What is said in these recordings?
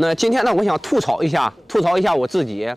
那今天呢，我想吐槽一下，吐槽一下我自己。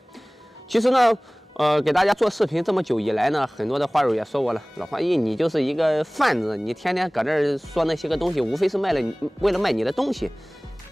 其实呢，呃，给大家做视频这么久以来呢，很多的花友也说我了，老花艺你就是一个贩子，你天天搁这儿说那些个东西，无非是卖了为了卖你的东西。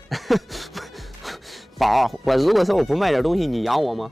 宝，我如果说我不卖点东西，你养我吗？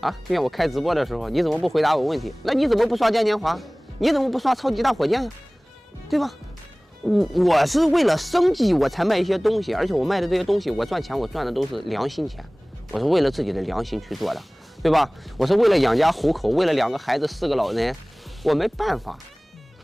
啊，就像我开直播的时候，你怎么不回答我问题？那你怎么不刷嘉年华？你怎么不刷超级大火箭呀？对吧？我我是为了生计我才卖一些东西，而且我卖的这些东西，我赚钱我赚的都是良心钱，我是为了自己的良心去做的，对吧？我是为了养家糊口，为了两个孩子四个老人，我没办法。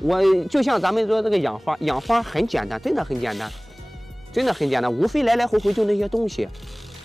我就像咱们说这个养花，养花很简单，真的很简单，真的很简单，无非来来回回就那些东西。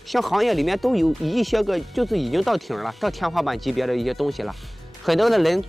像行业里面都有一些个，就是已经到顶了，到天花板级别的一些东西了。很多的人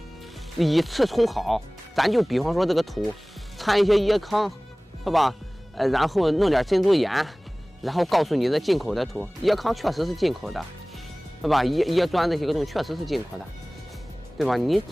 以次充好，咱就比方说这个土。掺一些椰糠，是吧？呃，然后弄点珍珠岩，然后告诉你这进口的土，椰糠确实是进口的，是吧？椰椰砖这些个东西确实是进口的，对吧？你，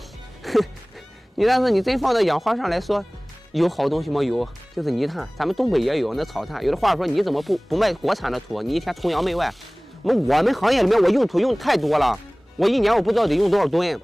你但是你真放到养花上来说，有好东西吗？有，就是泥炭，咱们东北也有那草炭。有的话说，你怎么不不卖国产的土？你一天崇洋媚外。我我们行业里面我用土用太多了，我一年我不知道得用多少吨。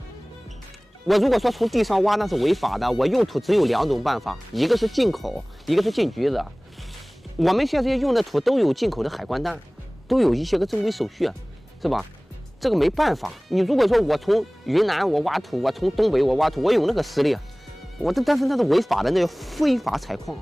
我如果说从地上挖那是违法的，我用土只有两种办法，一个是进口，一个是进局子。我们现在用的土都有进口的海关单，都有一些个正规手续，是吧？这个没办法。你如果说我从云南我挖土，我从东北我挖土，我有那个实力，我这但是那是违法的，那叫非法采矿，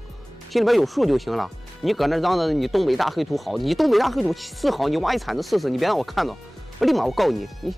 心里边有数就行了。你搁那嚷着你东北大黑土好，你东北大黑土是好，你挖一铲子试试，你别让我看到，我立马我告你，你，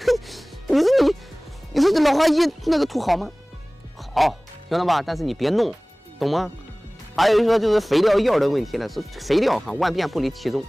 你说你。你说这老花一那个土好吗？好，行了吧？但是你别弄，懂吗？还有一说就是肥料药的问题了，是肥料哈，万变不离其宗。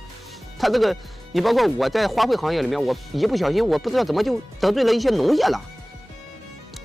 它这个，你包括我在花卉行业里面，我一不小心，我不知道怎么就得罪了一些农业了。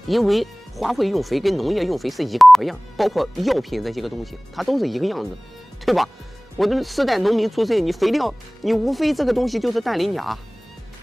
因为花卉用肥跟农业用肥是一个样，包括药品这些个东西，它都是一个样子，对吧？我这世代农民出身，你肥料，你无非这个东西就是氮磷钾。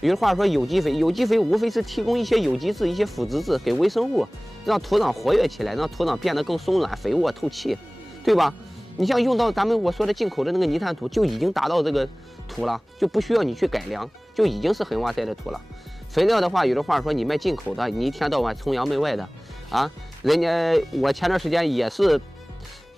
有的话说有机肥，有机肥无非是提供一些有机质、一些腐殖质给微生物，让土壤活跃起来，让土壤变得更松软、肥沃、透气，对吧？你像用到咱们我说的进口的那个泥炭土，就已经达到这个土了，就不需要你去改良，就已经是很哇塞的土了。肥料的话，有的话说你卖进口的，你一天到晚崇洋媚外的啊，人家我前段时间也是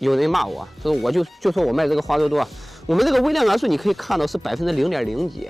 有人骂我，说我就就说我卖这个花多多，我们这个微量元素你可以看到是百分之零点零几。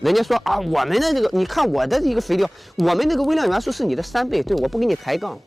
人家说啊，我们的这个，你看我的一个肥料，我们那个微量元素是你的三倍。对，我不跟你抬杠，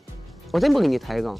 我真不跟你抬杠。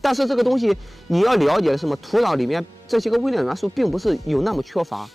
但是这个东西你要了解的什么？土壤里面这些个微量元素并不是有那么缺乏，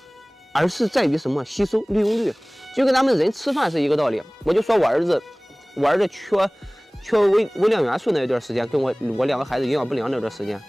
而是在于什么吸收利用率，就跟咱们人吃饭是一个道理。我就说我儿子，我儿子缺缺微微量元素那一段时间，跟我我两个孩子营养不良那段时间。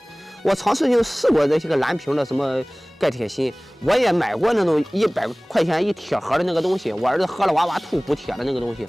我尝试性试过这些个蓝瓶的什么钙铁锌，我也买过那种一百块钱一铁盒的那个东西，我儿子喝了哇哇吐补铁的那个东西，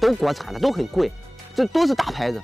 都国产的，都很贵，这都是大牌子，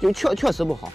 就确确实不好。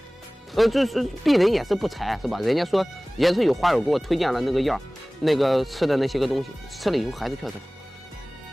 呃，就是病人也是不才，是吧？人家说也是有花友给我推荐了那个药，那个吃的那些个东西，吃了以后还是确实好，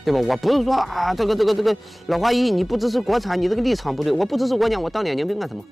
对吧？我不是说啊，这个这个这个老花姨你不支持国产，你这个立场不对。我不支持国产，我当眼睛病干什么？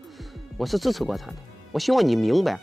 我是支持国产的，我希望你明白。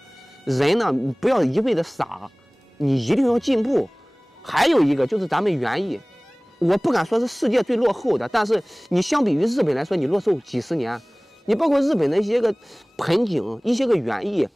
人呢，不要一味的傻，你一定要进步。还有一个就是咱们园艺，我不敢说是世界最落后的，但是你相比于日本来说，你落后几十年。你包括日本的一些个盆景，一些个园艺，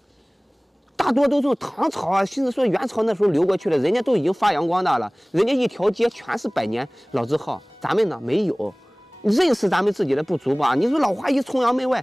大多都是唐朝啊，甚至说元朝那时候流过去的，人家都已经发扬光大了，人家一条街全是百年老字号，咱们呢没有，认识咱们自己的不足吧？你说老花一崇洋媚外。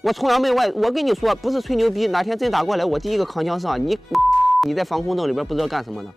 我崇洋媚外，我跟你说，不是吹牛逼。哪天真打过来，我第一个扛枪上你。你在防空洞里边不知道干什么呢？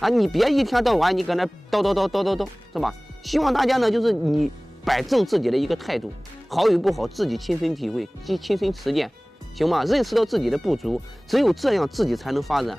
啊，你别一天到晚你搁那叨叨叨叨叨叨，是吧？希望大家呢，就是你摆正自己的一个态度，好与不好自己亲身体会，亲亲身实践，行吗？认识到自己的不足，只有这样自己才能发展。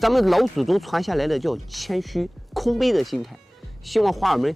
咱们老祖宗传下来的叫谦虚、空杯的心态，希望花儿们。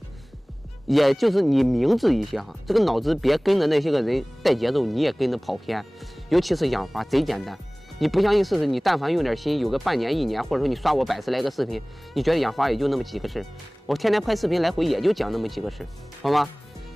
也就是你明智一些哈，这个脑子别跟着那些个人带节奏，你也跟着跑偏。尤其是养花，贼简单。你不相信试试？你但凡用点心，有个半年一年，或者说你刷我百十来个视频，你觉得养花也就那么几个事儿？我天天拍视频来回也就讲那么几个事儿，好吗？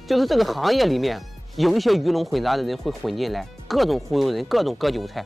就是这个行业里面有一些鱼龙混杂的人会混进来，各种忽悠人，各种割韭菜。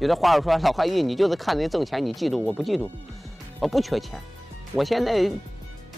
有的话友说老花艺，你就是看人挣钱，你嫉妒，我不嫉妒，我不缺钱。我现在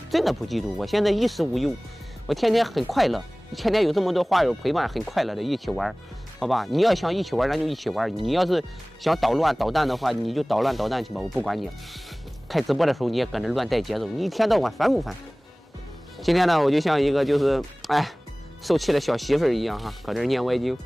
真的不嫉妒，我现在衣食无忧，我天天很快乐，天天有这么多花友陪伴，很快乐的一起玩，好吧？你要想一起玩，咱就一起玩；你要是想捣乱捣蛋的话，你就捣乱捣蛋去吧，我不管你。开直播的时候你也搁那乱带节奏，你一天到晚烦不烦？今天呢，我就像一个就是哎受气的小媳妇儿一样哈，搁这念歪经。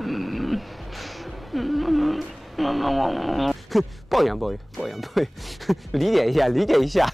嗯 嗯抱怨抱怨抱怨抱怨，理解一下理解一下。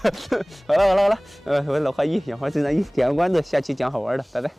好了好了好了，呃，我是老花一养花正在一点个关注，下期讲好玩的，拜拜。